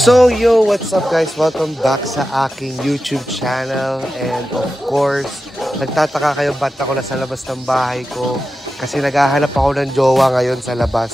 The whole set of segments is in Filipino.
So yo, what's up guys? Welcome back sa aking YouTube channel and of course, nagtataka kayo ba't ako nasa labas ng bahay ko kasi naghahanap ako ng jowa ngayon sa labas.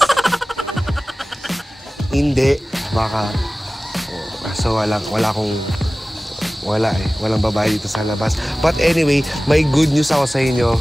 Hindi, baka oh, so wala wala akong wala eh, walang babae dito sa labas. But anyway, may good news ako sa inyo.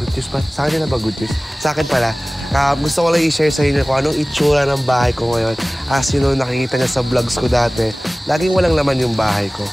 Good news ba? Sa akin na ba good news? Sa akin pala, uh, gusto ko lang i-share sa inyo kung anong itsura ng bahay ko ngayon. As you know, nakikita niya sa vlogs ko dati, laging walang laman yung bahay ko.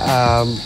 Um,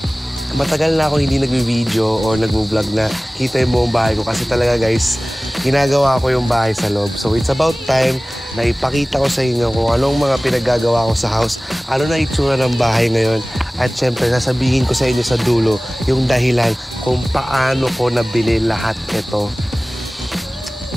matagal na ako hindi nagvi-video o nagvo-vlog na kita yung buong bahay ko kasi talaga guys, ginagawa ko yung bahay sa loob. So it's about time na ipakita ko sa inyo kung anong mga pinaggagawa ko sa house, ano na itsura ng bahay ngayon. At syempre, sasabihin ko sa inyo sa dulo yung dahilan kung paano ko nabili lahat ito.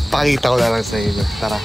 Pakita ko na lang sa inyo. Tara.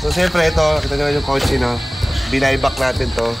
So, siyempre, ito, kita nyo yung kotse, no? Binayback natin to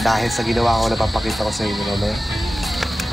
dahil sa ginawa ko, napapakita ko sa inyo mamaya.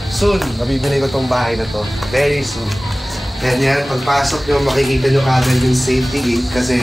Soon, mabibili ko tong bahay na to. Very soon. Ganyan, pagpasok nyo, makikita nyo kagad yung safety gate kasi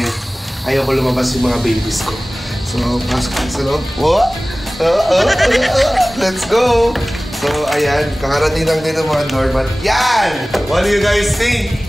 ayoko lumabas yung mga babies ko. So, pasok sa loob. What? Uh, uh, uh, uh, let's go! So, ayan, kakarating lang din ng mga doormat. Yan! What do you guys think?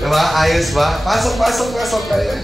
Diba? Ayos ba? Pasok, pasok, pasok. Ayan.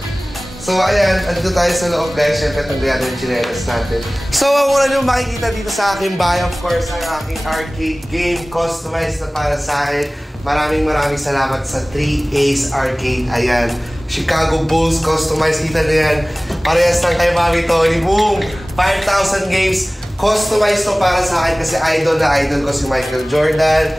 So, ayan, andito tayo sa loob, guys. Siyempre, tanggayan yung chinelas natin. So, ang una nyo makikita dito sa aking bahay, of course, ang aking arcade game customized na para sa akin. Maraming maraming salamat sa 3A's Arcade. Ayan. Chicago Bulls customized. Kita na yan. Parehas lang kay Mami Tony. Boom! 5,000 games. Customized to para sa akin kasi idol na idol ko si Michael Jordan.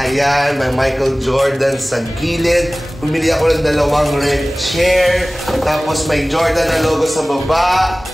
Ayan, may Michael Jordan sa gilid. Bumili ako ng dalawang red chair. Tapos may Jordan na logo sa baba.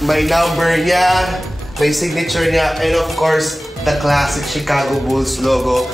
May number niya. May signature niya. And of course, the classic Chicago Bulls logo.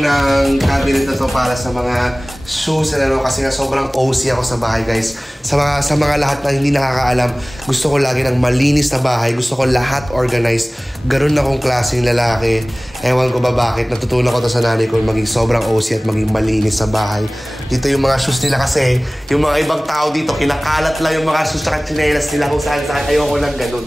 Ako ng cabinet na to para sa mga shoes and ano kasi nga sobrang OC ako sa bahay guys. Sa mga sa mga lahat na hindi nakakaalam, gusto ko lagi ng malinis na bahay, gusto ko lahat organized. Ganun akong klaseng lalaki. Ewan ko ba bakit, natutunan ko to sa nanay ko maging sobrang OC at maging malinis sa bahay. Dito yung mga shoes nila kasi, yung mga ibang tao dito, kinakalat lang yung mga shoes at chinelas nila kung saan saan. Ayoko lang ganun.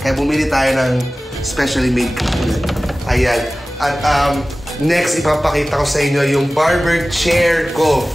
Kaya bumili tayo ng specially made cabinet. Ayan. At um, next, ipapakita ko sa inyo yung barber chair ko.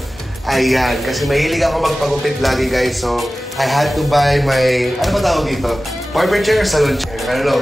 Ayan. Kasi mahilig ako magpagupit lagi, guys. So, I had to buy my... Ano ba tawag dito? Barber chair or salon chair? I don't know.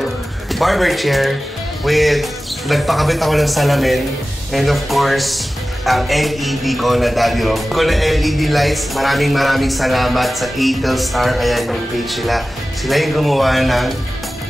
Barber chair with... Nagpakabit ako ng salamin. And of course, ang LED ko na Daddy Rob. Ko na LED lights, maraming maraming salamat sa Atel Star. Ayan yung page nila. Sila yung gumawa ng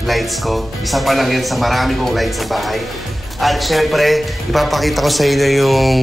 lights ko. Isa pa lang yan sa marami kong lights sa bahay. At syempre, ipapakita ko sa inyo yung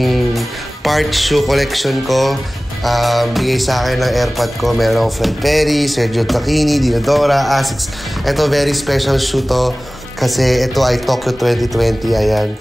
part shoe collection ko. Um, bigay sa akin ng AirPod ko. Meron akong Fred Perry, Sergio Tacchini, Diodora, Asics. Ito, very special shoe to. Kasi ito ay Tokyo 2020. Ayan.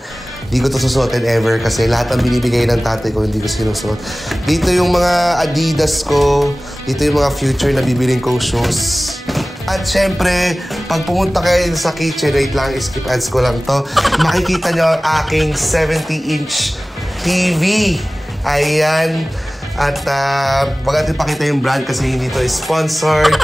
Hindi ko to susuotin ever kasi lahat ng binibigay ng tatay ko hindi ko sinusuot. Dito yung mga Adidas ko. Dito yung mga future na bibiling kong shoes. At syempre, pag pumunta kayo sa kitchen, wait lang, skip ads ko lang to. Makikita nyo ang aking 70-inch TV. Ayan. At uh, wag natin pakita yung brand kasi hindi to sponsored.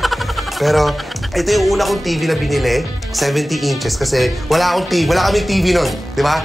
Pero ito yung una kong TV na binili, 70 inches kasi wala akong TV, wala kaming TV nun, di ba?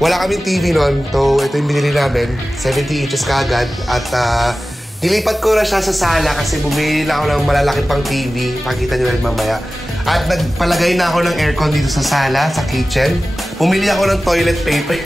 Wala kaming TV nun, so ito yung binili namin, 70 inches kagad at uh, nilipat ko na siya sa sala kasi bumili na ako ng malalaki pang TV, pakita nyo rin mamaya. At nagpalagay na ako ng aircon dito sa sala, sa kitchen. Bumili ako ng toilet paper.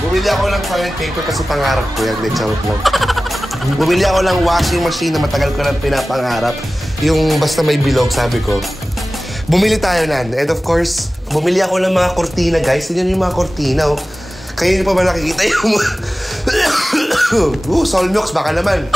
Bumili ako ng toilet paper kasi pangarap ko yan, charot lang. Bumili ako ng washing machine na matagal ko nang pinapangarap. Yung basta may bilog, sabi ko. Bumili tayo nan. And of course, bumili ako ng mga kortina, guys. Tingnan yung mga kortina, oh. Kayo pa ba nakikita yung... uh, Solmiox, baka naman.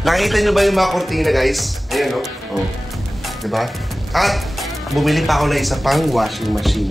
Nakita nyo ba yung mga kortina, guys? Ayan, no? Oh. Diba? At bumili pa ako ng isa pang washing machine.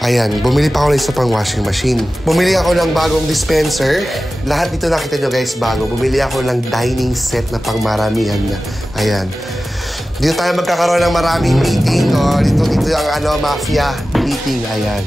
Ayan, bumili pa ako ng isa pang washing machine. Bumili ako ng bagong dispenser. Lahat dito nakita nyo guys, bago. Bumili ako ng dining set na pang maramihan na. Ayan. Dito tayo magkakaroon ng maraming meeting. Oh, dito, dito yung ano, mafia meeting. Ayan.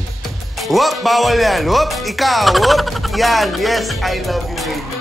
Whoop! Bawal yan! Whoop! Ikaw! Whoop! Yan! Yes, I love you, baby.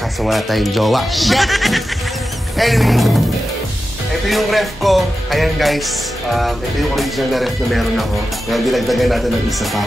Kaso wala tayong jowa. Shit! Anyway, ito yung ref ko. Ayan guys, um, ito yung original na ref na meron ako. Kaya dinagdagan natin ng isa pa.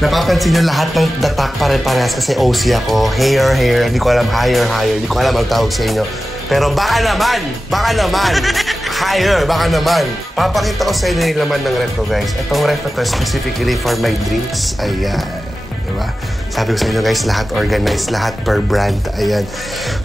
Napapansin nyo lahat ng datak pare-parehas kasi OC ako. Hair, hair. Hindi ko alam higher, higher. Hindi ko alam ang tawag sa inyo. Pero baka naman! Baka naman! Higher! Baka naman! Papakita ko sa inyo yung laman ng ref ko guys. Itong ref na specifically for my drinks. Ayan. Diba? Sabi ko sa inyo guys, lahat organized, lahat per brand. Ayan.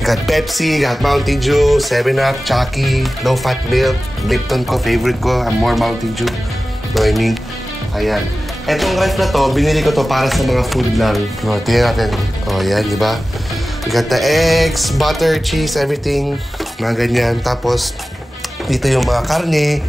Got Pepsi, got Mountain Dew, 7-Up, Chucky, low fat milk, Lipton ko, favorite ko, I'm more Mountain Dew. Mean? Ayan. Etong ref na to, binili ko to para sa mga food lang. O, tingnan natin. O, yan, di ba? We got the eggs, butter, cheese, everything. Mga ganyan. Tapos, dito yung mga karne.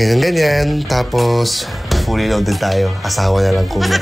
Ganyan-ganyan. Tapos, fully loaded tayo. Asawa na lang kuya.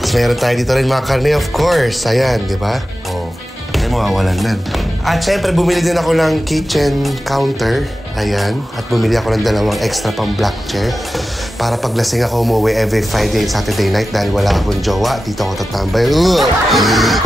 Tapos meron tayo dito rin mga karne, of course. Ayan, di ba? Oh, hindi mawawalan nan. At syempre, bumili din ako ng kitchen counter. Ayan. At bumili ako ng dalawang extra pang black chair. Para paglasing ako umuwi every Friday and Saturday night dahil wala akong jowa. Dito ako tatambay.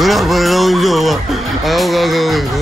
Wala pa rin akong jowa. Ako gagawin ko.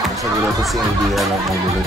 Kasi natin si Elvira ng pamilya.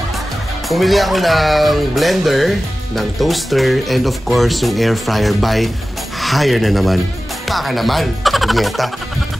Pumili ako ng blender, ng toaster, and of course, yung air fryer by higher na naman. Baka naman, punyeta.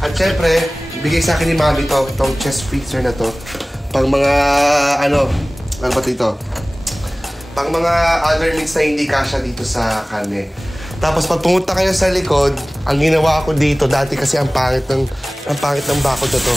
At syempre, bigay sa akin ni Mami to, tong chest freezer na to. Pang mga, ano, ano ba ito? Pang mga other meats na hindi kasha dito sa karne. Tapos pag pumunta kayo sa likod, ang ginawa ko dito, dati kasi ang pangit ng, ang pangit ng bakod na to.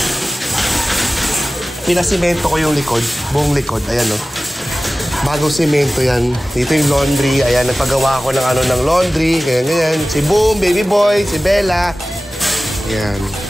Pinasimento ko yung likod, buong likod, ayan o. Bagong simento yan. Dito yung laundry. Ayan, nagpagawa ako ng ano ng laundry. Ganyan, ganyan. Si Boom, Baby Boy, si Bella. Ayan.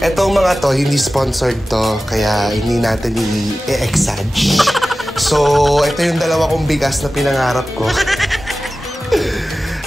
Etong mga to, hindi sponsored to. Kaya hindi natin i-exage. So, ito yung dalawa kong bigas na pinangarap ko.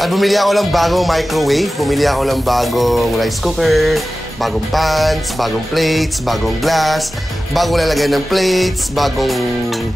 At bumili ako ng bagong microwave. Bumili ako ng bagong rice cooker bagong pans, bagong plates, bagong glass, bagong lalagyan ng plates, bagong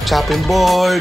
chopping board,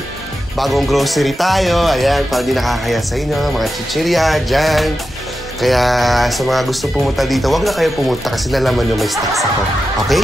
bagong grocery tayo. Ayan, para di nakakaya sa inyo, mga chichirya, dyan. Kaya sa mga gusto pumunta dito, wag na kayo pumunta kasi nalaman nyo may stocks ako. Okay?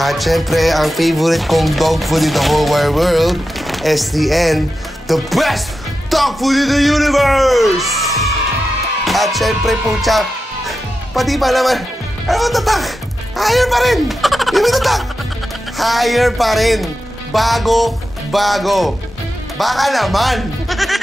At syempre, ang favorite kong dog food in the whole wide world, SDN, the best dog food in the universe! At syempre, pucha, pati pa naman, ano ba tatak? Higher pa rin! Yung may tatak! Higher pa rin! Bago, bago! Baka naman!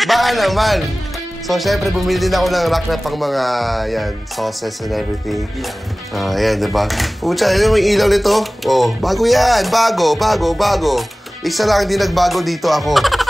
Baka naman! So, syempre, bumili din ako ng rack na pang mga, yan, sauces and everything. Ah, yan, diba? Pucha, yun yung ilaw nito. Oh, bago yan! Bago, bago, bago. Isa lang hindi nagbago dito ako.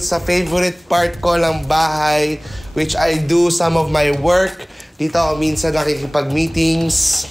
sa favorite part ko ng bahay which I do some of my work. Dito ako minsan nakikipag-meetings.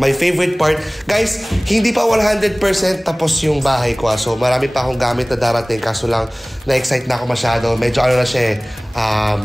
My favorite part. Guys, hindi pa 100% tapos yung bahay ko. ah. So marami pa akong gamit na darating kaso lang na-excite na ako masyado. Medyo ano na siya eh. Um,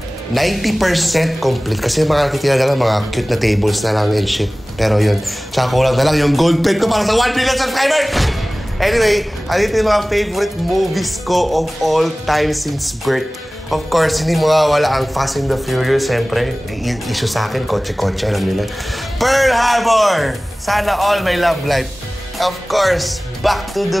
90% complete. Kasi mga nakitira na lang, mga cute na tables na lang and shit. Pero yun, tsaka kulang na lang yung gold plate ko para sa 1 million subscribers! Anyway, andito yung mga favorite movies ko of all time since birth. Of course, hindi mo wala ang Fast and the Furious, siyempre. Issue sa akin, kotse-kotse, alam nila. Pearl Harbor! Sana all my love life. of course, Back to the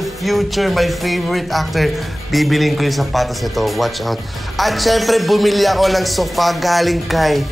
Future, my favorite actor. Bibiling ko yung sapatos nito. Watch out. At syempre, bumili ako ng sofa galing kay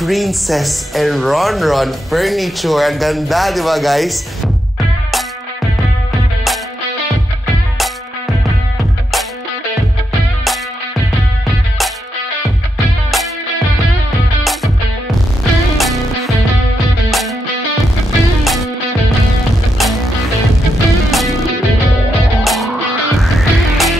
Princess and Ron Ron Furniture. Ang ganda, di ba guys?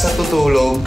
Sa tutulog.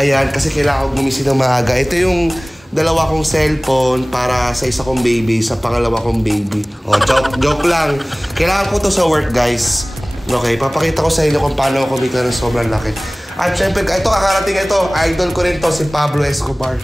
Ayan, kasi kailangan ko gumising ng maaga. Ito yung dalawa kong cellphone para sa isa kong baby, sa pangalawa kong baby. Oh, joke, joke lang. Kailangan ko to sa work, guys. Okay, papakita ko sa inyo kung paano ako kumita ng sobrang laki. At syempre, ito kakarating ito. Idol ko rin to, si Pablo Escobar.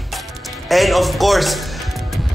And of course,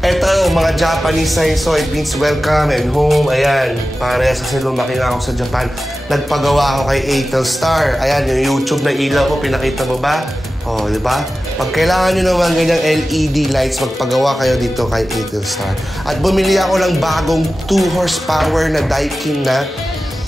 ito, mga Japanese signs, so it means welcome and home. Ayan, parehas kasi lumaki nga ako sa Japan. Nagpagawa ako kay Atel Star. Ayan, yung YouTube na ilaw ko, pinakita mo ba? Oh, di ba? Pag kailangan nyo naman ganyang LED lights, magpagawa kayo dito kay Atel Star. At bumili ako ng bagong 2 horsepower na Daikin na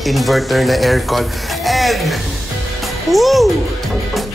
inverter na aircon. And, woo!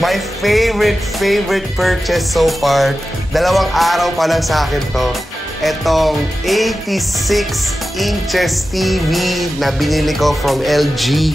My favorite, favorite purchase so far, dalawang araw pa lang sa akin to, etong 86 inches TV na binili ko from LG.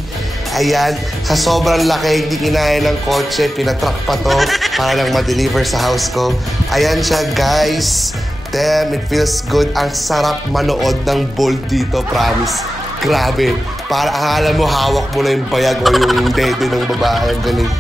Ayan, sa sobrang laki, hindi kinaya ng kotse, pinatruck pa to para lang ma-deliver sa house ko. Ayan siya, guys. Damn, it feels good. Ang sarap manood ng bold dito, promise. Grabe. Para akala mo hawak mo na yung bayag o yung dede ng babae. Ang galing.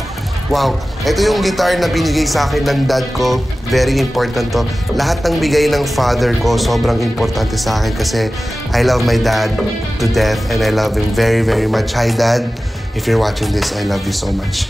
Wow. Ito yung guitar na binigay sa akin ng dad ko. Very important to. Lahat ng bigay ng father ko, sobrang importante sa akin kasi I love my dad to death and I love him very, very much. Hi, Dad. If you're watching this, I love you so much.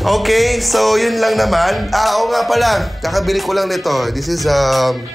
Okay, so yun lang naman. Ah, oo nga pala. Kakabili ko lang nito. This is, um,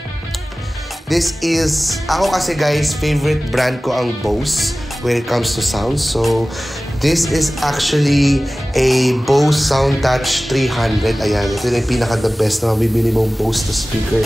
This is, ako kasi guys, favorite brand ko ang Bose when it comes to sound. So, this is actually a Bose SoundTouch 300. Ayan, ito yung pinaka the best na mabibili mong Bose to speaker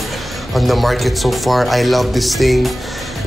on the market so far. I love this thing.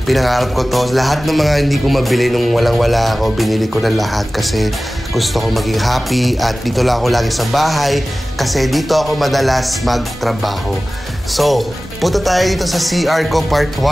Pinangarap ko to. Lahat ng mga hindi ko mabili nung walang-wala ako, binili ko na lahat kasi gusto ko maging happy at dito lang ako lagi sa bahay kasi dito ako madalas magtrabaho. So, punta tayo dito sa CR ko part 1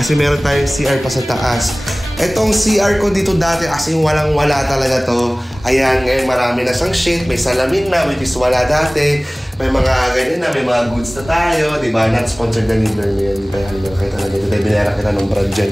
kasi meron tayong CR pa sa taas. Etong CR ko dito dati as in walang-wala talaga to. Ayan, ngayon marami na siyang shit. May salamin na, which is wala dati. May mga ganyan na, may mga goods na tayo. Di ba? Not sponsored na ni Nermia. Di ba? Ano kayo talaga. Di ba? Binera kita ng brand dyan.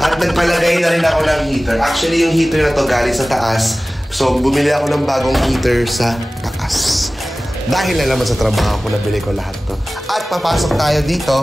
At nagpalagay na rin ako ng heater. Actually, yung heater na to galing sa taas. So, bumili ako ng bagong heater sa taas. Dahil na naman sa trabaho ko, nabili ko lahat to. At papasok tayo dito,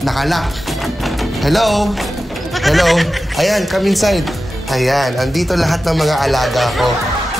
nakalock. Hello? Hello? Ayan, come inside. Ayan, andito lahat ng mga alaga ko.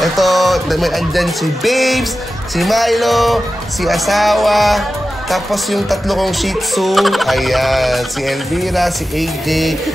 Ito, may andyan si Babes, si Milo, si Asawa, tapos yung tatlo kong Shih Tzu, ayan, si Elvira, si AJ,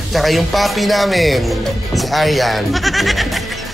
tsaka yung papi namin, si Aryan.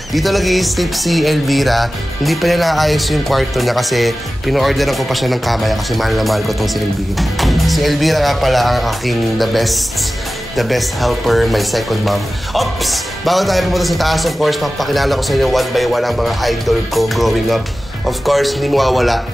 Dito lagi sleep si Elvira. Hindi pa niya naayos yung kwarto niya kasi pino-orderan ko pa siya ng kamaya kasi mahal na mahal ko tong si Elvira. Si Elvira nga pala ang aking the best the best helper, my second mom. Ops! Bago tayo pumunta sa taas, of course, papakilala ko sa inyo one by one ang mga idol ko growing up. Of course, hindi mawawala.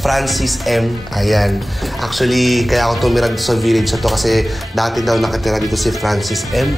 Francis M. Ayan. Actually, kaya ako tumirag sa village na to kasi dati daw nakatira dito si Francis M.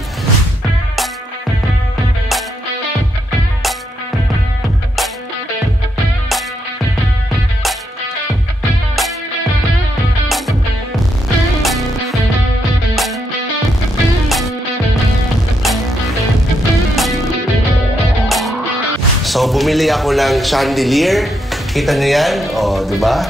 bumili ako ng chandelier. Kita niyo yan? O, oh, di ba?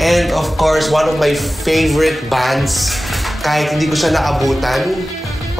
And of course, one of my favorite bands, kahit hindi ko siya naabutan,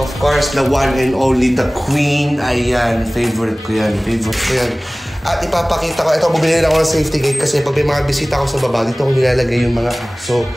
of course, the one and only, the Queen. Ayan, favorite ko yan. Favorite ko yan. At ipapakita ko, ito, bumili rin ako ng safety gate kasi pag may mga bisita ako sa baba, dito ko nilalagay yung mga aso.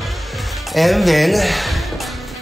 And then,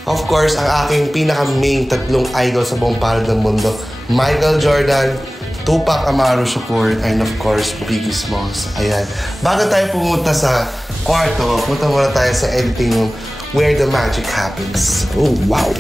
of course, ang aking pinaka-main tatlong idol sa buong palad ng mundo, Michael Jordan, Tupac Amaru Shakur, and of course, Biggie Smalls. Ayan. Bago tayo pumunta sa kwarto, punta muna tayo sa editing room where the magic happens. Oh, wow!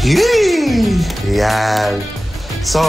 Yay! Yan. So,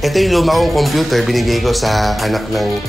ito yung luma kong computer, binigay ko sa anak ng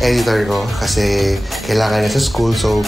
editor ko kasi kailangan niya sa school. So,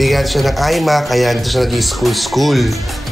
bigyan siya ng iMac, kaya dito siya nag-school school.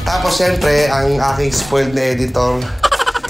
Tapos, syempre, ang aking spoiled na editor,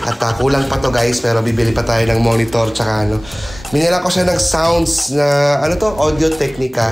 at uh, kulang pa to guys, pero bibili pa tayo ng monitor, tsaka ano. Binila ko siya ng sounds na, ano to, Audio Technica.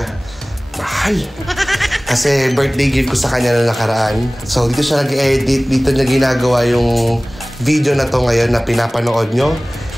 Mahal. Kasi birthday gift ko sa kanya na nakaraan. So, dito siya nag-edit. Dito niya ginagawa yung video na to ngayon na pinapanood nyo.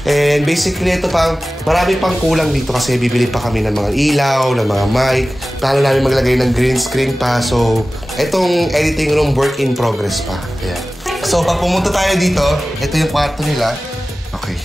And basically, ito pang, marami pang kulang dito kasi bibili pa kami ng mga ilaw, ng mga mic. Plano namin maglagay ng green screen pa. So, itong editing room work in progress pa. Ayan. So, pag pumunta tayo dito, ito yung kwarto nila. Okay.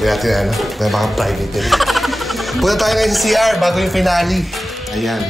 Huwag natin ano, baka private din. Punta tayo ngayon sa CR bago yung finale. Ayan.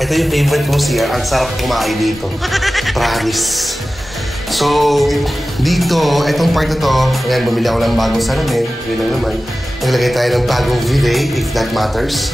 Ito yung favorite kong CR. Ang sarap kumain dito. Promise. So, dito, itong part na to, ayan, bumili ako ng bagong salamin. Yun lang naman. Naglagay tayo ng bagong V-Day, if that matters.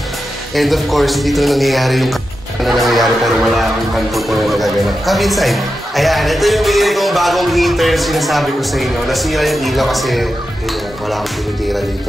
And of course, dito na nangyayari yung na nangyayari pero wala akong kanto na nagaganap. Come inside. Ayan, ito yung binili kong bagong heater sinasabi ko sa inyo. Nasira yung ilaw kasi ayan, wala akong tinitira dito.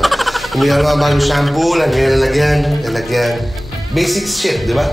Ako ng bagong shampoo, lagyan, lalagyan, lalagyan. Basic shit, di ba?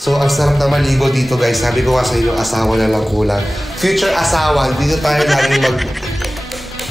So, ang sarap na maligo dito, guys. Sabi ko nga sa inyo, asawa na lang kulang. Future asawa, dito tayo laging mag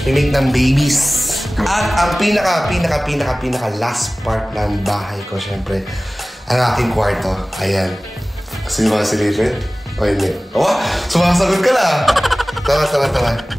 make ng babies. At ang pinaka, pinaka, pinaka, pinaka last part ng bahay ko, syempre, ang aking kwarto. Ayan. Gusto niyo ba silipin? O hindi? Oh, sumasagot ka na! Tara, tara, tara. Tara.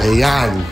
Ayan.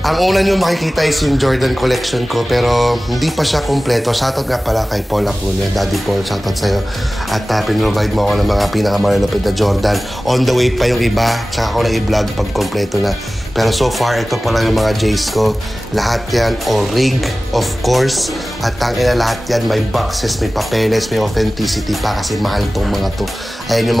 Ang una nyo makikita is yung Jordan collection ko pero hindi pa siya kompleto. Shoutout nga pala kay Paul Acuna, Daddy Paul, shoutout sa'yo. At uh, pinrovide mo ako ng mga pinakamalapit na Jordan. On the way pa yung iba, tsaka ako na i-vlog pag kompleto na. Pero so far, ito pala yung mga J's ko. Lahat yan, rig, of course. At ang ina lahat yan, may boxes, may papeles, may authenticity pa kasi mahal tong mga to. Ayan yung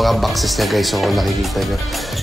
mga boxes niya guys, so kung nakikita nyo.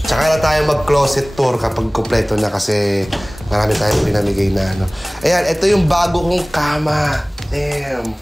Tsaka na tayo mag-closet tour kapag kompleto na kasi marami tayong pinamigay na ano. Ayan, ito yung bago kong kama. Damn.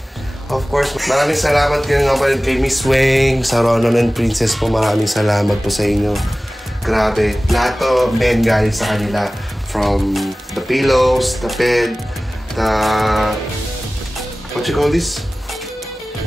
Of course, maraming salamat kayo nga pala kay Miss Weng, sa Ronon and Princess po. Maraming salamat po sa inyo. Grabe. Lahat to bed galing sa kanila. From the pillows, the bed, the... What you call this?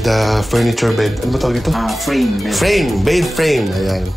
The furniture bed. Ano ba tawag ito? Ah, frame. bed. Frame, bed frame. Ayan.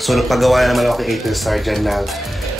So, nagpagawa na naman ako kay Ethan Sargent ng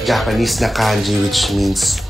Japanese na kanji which means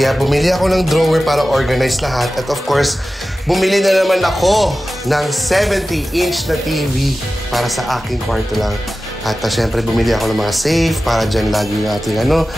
kaya bumili ako ng drawer para organize lahat. At of course, bumili na naman ako ng 70-inch na TV para sa aking kwarto lang. At uh, syempre, bumili ako ng mga safe para dyan lagi yung ating ano.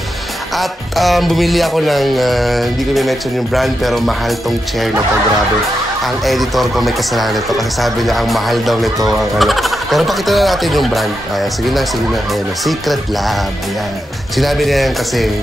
At um, bumili ako ng, uh, hindi ko mention yung brand, pero mahal tong chair na to, grabe. Ang editor ko may kasalanan nito kasi sabi niya ang mahal daw nito. Ang, ano. Pero pakita na natin yung brand. Ayan, sige na, sige na. Ayan, Secret Lab. Ayan. Sinabi niya yan kasi,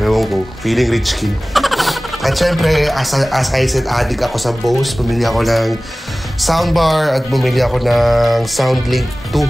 ewan ko, feeling rich kid. At syempre, as, as I said, addict ako sa Bose. Bumili ako ng soundbar at bumili ako ng Soundlink 2.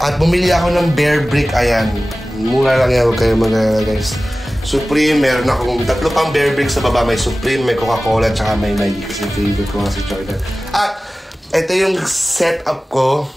At bumili ako ng Bear Brick. Ayan. Mura lang yan. Huwag kayo mag guys. Supreme, meron akong tatlo pang Bear Brick sa baba. May Supreme, may Coca-Cola, tsaka may Nike. Kasi favorite ko si Jordan. At ito yung setup ko.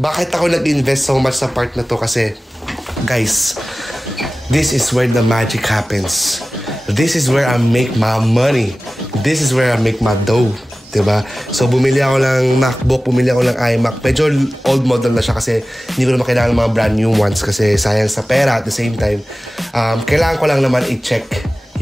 Bakit ako nag-invest so much sa part na to? Kasi, guys, this is where the magic happens. This is where I make my money. This is where I make my dough. Diba? So, bumili ako ng MacBook, bumili ako ng iMac. Medyo old model na siya kasi hindi ko naman kailangan ng mga brand new ones kasi sayang sa pera at the same time. Um, kailangan ko lang naman i-check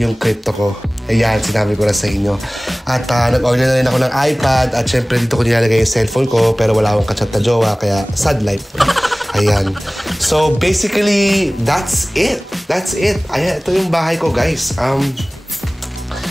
yung crypto ko. Ayan, sinabi ko na sa inyo. At uh, nag-order na rin ako ng iPad at syempre dito ko nilalagay yung cellphone ko pero wala akong kachat na jowa kaya sad life. Ayan. So, basically, that's it. That's it. Ayan, ito yung bahay ko, guys. Um,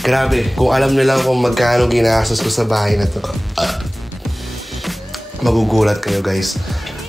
grabe. Kung alam nyo lang kung magkano ginastos ko sa bahay na to, magugulat kayo, guys.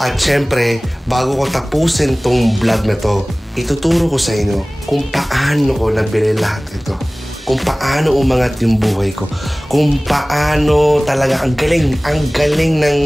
At syempre, bago ko tapusin tong vlog na to, ituturo ko sa inyo kung paano ko nabili lahat ito. Kung paano umangat yung buhay ko. Kung paano talaga, ang galing, ang galing ng...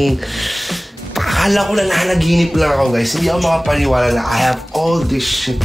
Akala ko na nanaginip lang ako guys. Hindi ako makapaniwala na I have all this shit.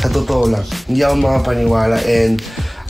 Sa totoo lang. Hindi ako makapaniwala and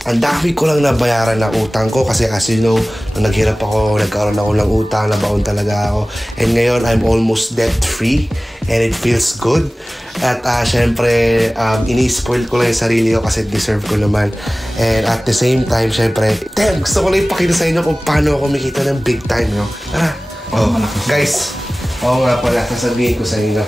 ang dami ko lang nabayaran ng utang ko kasi as you know, nung naghirap ako, nagkaroon ako ng utang, nabaon talaga ako. And ngayon, I'm almost debt-free and it feels good. At uh, syempre, um, ini-spoil ko lang yung sarili ko kasi deserve ko naman. And at the same time, syempre, damn, gusto ko lang ipakita sa inyo kung paano ako kumikita ng big time, no? Tara! Oh, guys, oo nga pala, sasabihin ko sa inyo,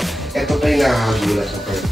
ito pa yung nakakagulat na part.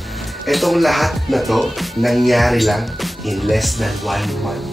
Itong lahat na to, nangyari lang in less than one month.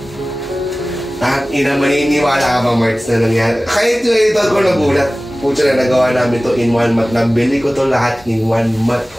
At ina, maniniwala ka ba, Marks, na nangyari? Kahit yung editor ko nagulat, Pucha na nagawa namin to in one month. Nabili ko to lahat in one month.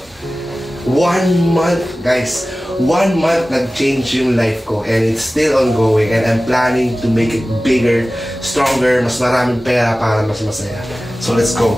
One month, guys. One month nag-change yung life ko and it's still ongoing and I'm planning to make it bigger, stronger, mas maraming pera para mas masaya. So let's go.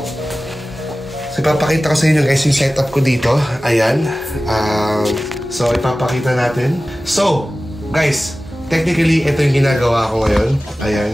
So ipapakita ko sa inyo guys yung setup ko dito. Ayan. Um, so ipapakita natin. So, guys, technically ito yung ginagawa ko ngayon. Ayan.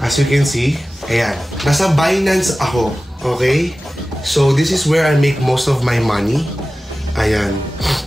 As you can see, ayan. Nasa Binance ako. Okay? So this is where I make most of my money. Ayan.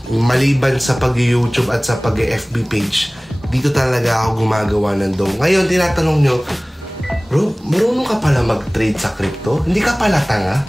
Maliban sa pag-YouTube at sa pag-FB page, dito talaga ako gumagawa ng dough. Ngayon, tinatanong nyo, Bro, marunong ka pala mag-trade sa crypto? Hindi ka pala tanga?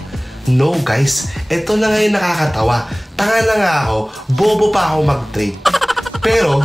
No guys, ito na ngayon nakakatawa. Tanga na nga ako, bobo pa ako mag-trade. Pero,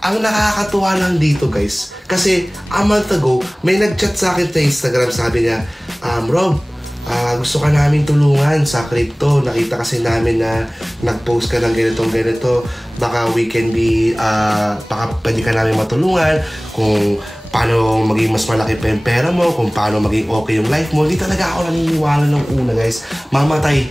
ang nakakatuwa lang dito guys, kasi a month ago, may nag-chat sa akin sa Instagram, sabi niya, um, Rob, uh, gusto ka namin tulungan sa crypto. Nakita kasi namin na nag-post ka ng ganitong ganito. Baka we can be, uh, baka pwede ka namin matulungan kung paano maging mas malaki pa yung pera mo, kung paano maging okay yung life mo. Hindi talaga ako naniniwala ng una, guys. Mamatay.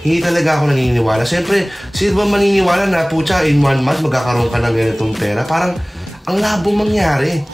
Hindi talaga ako naniniwala. Siyempre, sino ba maniniwala na, pucha, in one month, magkakaroon ka ng ganitong pera? Parang, ang labo mangyari.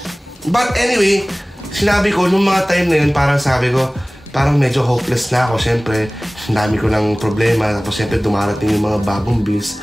But anyway, sinabi ko, nung mga time na yun, parang sabi ko, parang medyo hopeless na ako. Siyempre, dami ko ng problema. Tapos siyempre, dumarating yung mga bagong bills.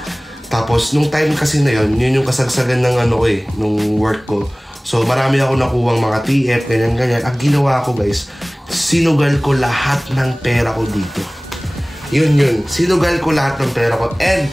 Tapos, nung time kasi na yun, yun yung kasagsagan ng ano ko eh, nung work ko So marami ako nakuwang mga TF, ganyan-ganyan. Ang ginawa ko guys, sinugal ko lahat ng pera ko dito. Yun yun. Sinugal ko lahat ng pera ko. And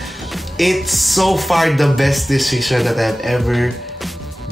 it's so far the best decision that I've ever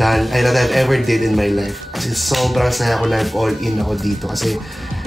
done, ay that I've ever did in my life. Kasi sobrang saya ko na all in ako dito. Kasi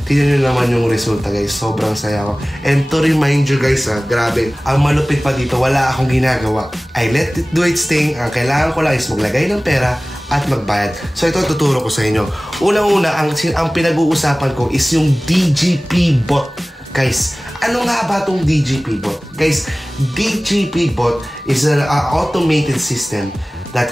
tingnan nyo naman yung resulta guys. Sobrang saya ko. And to remind you guys ha, grabe, ang malupit pa dito, wala akong ginagawa. I let it do its thing. Ang kailangan ko lang is maglagay ng pera at magbayad. So ito tuturo ko sa inyo. Unang-una, ang, ang pinag-uusapan ko is yung DGP bot. Guys, ano nga ba itong DGP bot? Guys, DGP bot is an uh, automated system that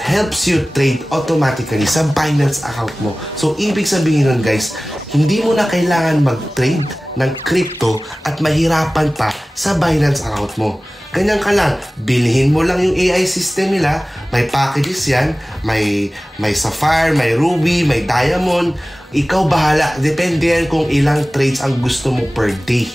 helps you trade automatically sa Binance account mo. So, ibig sabihin nun guys, hindi mo na kailangan mag-trade ng crypto at mahirapan pa sa Binance account mo. Ganyan ka lang. Bilhin mo lang yung AI system nila. May packages yan. May, may Sapphire, may Ruby, may Diamond. Ikaw bahala. Depende yan kung ilang trades ang gusto mo per day.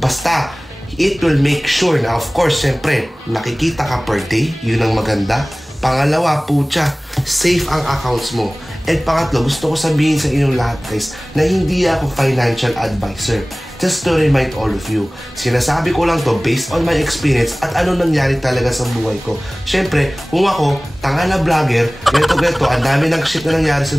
Basta, it will make sure na of course, syempre, nakikita ka per day. Yun ang maganda. Pangalawa, putya, safe ang accounts mo. And pangatlo, gusto ko sabihin sa inyong lahat guys na hindi ako financial advisor just to remind all of you. Sinasabi ko lang to based on my experience at ano nangyari talaga sa buhay ko. Siyempre, kung ako, tanga na vlogger, ganito ganito, ang dami ng shit na nangyari sa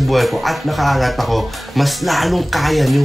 buhay ko at nakaangat ako, mas lalong kaya nyo.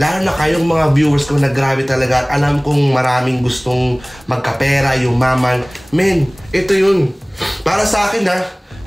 Lalo na kayong mga viewers ko na grabe talaga alam kong maraming gustong magkapera, yung maman. Men, ito yun. Para sa akin ha,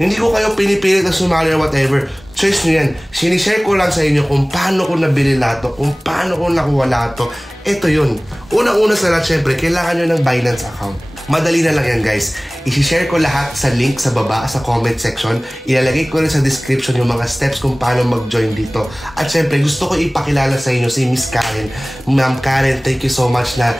hindi ko kayo pinipilit na sumali or whatever. Choice nyo yan. Sinishare ko lang sa inyo kung paano ko nabili lahat to, kung paano ko nakuha lahat to. Ito yun. Unang-una sa lahat, syempre, kailangan nyo ng Binance account. Madali na lang yan guys. I-share ko lahat sa link sa baba, sa comment section. Ilalagay ko rin sa description yung mga steps kung paano mag-join dito. At syempre, gusto ko ipakilala sa inyo si Miss Karen. Ma'am Karen, thank you so much na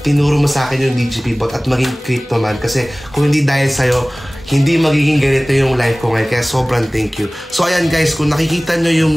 tinuro mo sa akin yung DGP bot at maging crypto man. Kasi kung hindi dahil sa'yo, hindi magiging ganito yung life ko ngayon. Kaya sobrang thank you. So ayan guys, kung nakikita nyo yung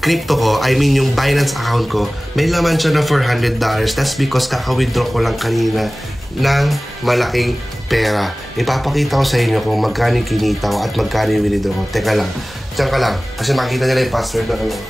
crypto ko, I mean yung Binance account ko, may laman siya na $400. That's because kaka-withdraw ko lang kanina ng malaking pera. Ipapakita ko sa inyo kung magkano yung kinita ko at magkano yung withdraw ko. Teka lang. Diyan ka lang. Kasi makita nila yung password na ano.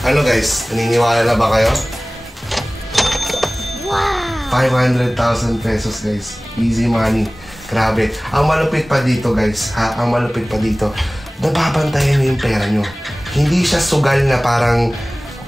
Ano guys? Naniniwala na ba kayo? Wow! 500,000 pesos guys. Easy money. Grabe. Ang malupit pa dito guys, ha? Ang malupit pa dito, nababantayan mo yung pera nyo. Hindi siya sugal na parang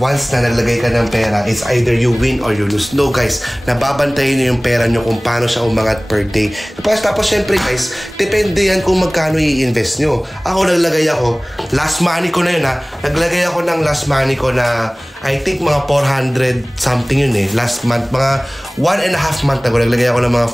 once na naglagay ka ng pera, it's either you win or you lose. No guys, nababantayan nyo yung pera nyo kung paano siya umangat per day. Tapos, tapos syempre guys, depende yan kung magkano i-invest nyo. Ako naglagay ako, last money ko na yun ha, naglagay ako ng last money ko na I think mga 400 something yun eh. Last month, mga one and a half month ago, naglagay ako ng mga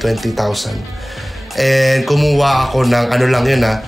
420,000. And kumuha ako ng ano lang yun ha,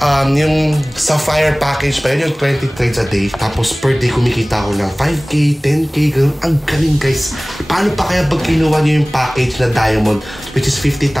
um, yung Sapphire package pa yun, yung 20 trades a day. Tapos per day kumikita ako ng 5K, 10K, ganun. Ang galing guys. Paano pa kaya pag kinuha niyo yung package na Diamond, which is 50,000,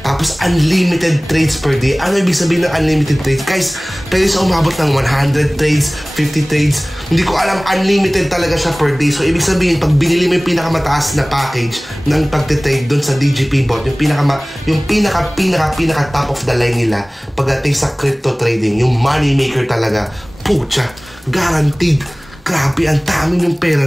tapos unlimited trades per day. Ano ibig sabihin ng unlimited trades? Guys, pwede sa umabot ng 100 trades, 50 trades. Hindi ko alam, unlimited talaga siya per day. So, ibig sabihin, pag binili mo yung pinakamataas na package ng pagtitrade doon sa DGP bot, yung pinaka, yung pinaka, pinaka, pinaka top of the line nila, pagdating sa crypto trading, yung money maker talaga, pucha, guaranteed. Grabe, ang dami yung pera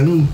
nun.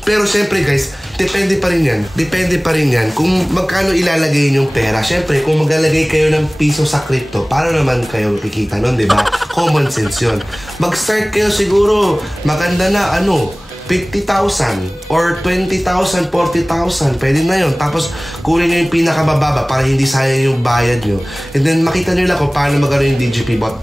Pero syempre guys, depende pa rin yan. Depende pa rin yan kung magkano ilalagay yung pera. Syempre, kung maglalagay kayo ng piso sa crypto, paano naman kayo kikita nun, di ba? Common sense yun. Mag-start kayo siguro, maganda na ano, 50,000 or 20,000, 40,000. Pwede na yun. Tapos, kunin nyo yung pinakamababa para hindi sayang yung bayad nyo. And then, makita nyo lang kung paano magano yung DGP bot.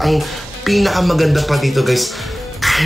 Ang pinakamaganda pa dito, guys,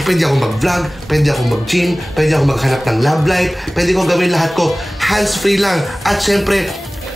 pwede ako mag-vlog, pwede ako mag-gym, pwede ako maghanap ng love life, pwede ko gawin lahat ko hands-free lang. At syempre,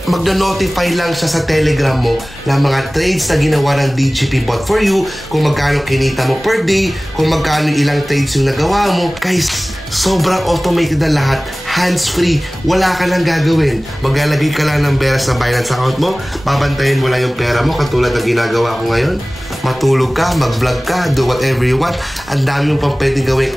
magna-notify lang siya sa telegram mo na mga trades na ginawa ng DGP bot for you, kung magkano kinita mo per day, kung magkano ilang trades yung nagawa mo. Guys, sobrang automated na lahat, hands-free, wala ka lang gagawin. Maglalagay ka lang ng beras sa Binance account mo, babantayin mo lang yung pera mo katulad ng ginagawa ko ngayon. Matulog ka, mag-vlog ka, do whatever you want. Ang dami mo pang pwedeng gawing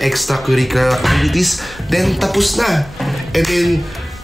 extracurricular activities. Then, tapos na. And then,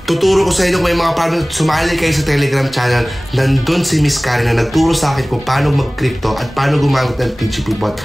tuturo ko sa inyo kung may mga paano sumali kayo sa Telegram channel. Nandun si Miss Karen na nagturo sa akin kung paano mag-crypto at paano gumamit ng PGP bot.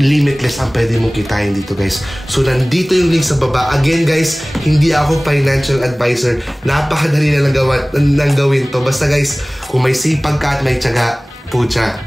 Limitless ang pwede mong kitain dito guys. So nandito yung link sa baba. Again guys, hindi ako financial advisor. Napakadali na lang, gawa, lang gawin to. Basta guys, kung may sipag ka at may tiyaga, pucha,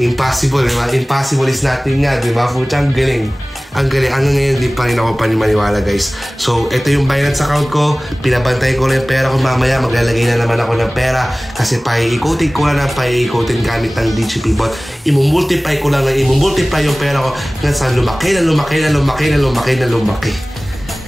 impossible, di? Impossible is nothing nga, di ba? Pucha, ang galing. Ang galing. Hanggang ngayon, di pa rin ako panimaniwala, guys. So, ito yung Binance account ko. Pinabantay ko lang yung pera ko mamaya. Maglalagay na naman ako ng pera. Kasi paiikutin ko na lang, paiikutin gamit ng DGP bot. Imumultiply ko lang na imumultiply yung pera ko hanggang sa lumaki na lumaki na lumaki na lumaki na lumaki.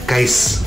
Guys,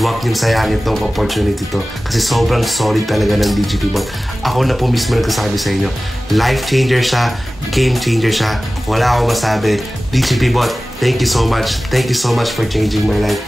huwag niyong sayangin tong opportunity to kasi sobrang solid talaga ng DGP bot. Ako na po mismo nagsasabi sa inyo, life changer siya, game changer siya, wala akong masabi. DGP bot, thank you so much. Thank you so much for changing my life.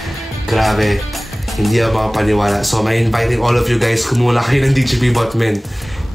Grabe, hindi ako makapaniwala. So, may inviting all of you guys, kumula kayo ng DGP bot, men.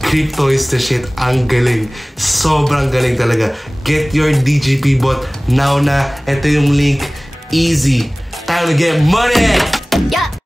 Crypto is the shit. Ang galing. Sobrang galing talaga. Get your DGP bot now na. Ito yung link. Easy. Time to get money! Yeah.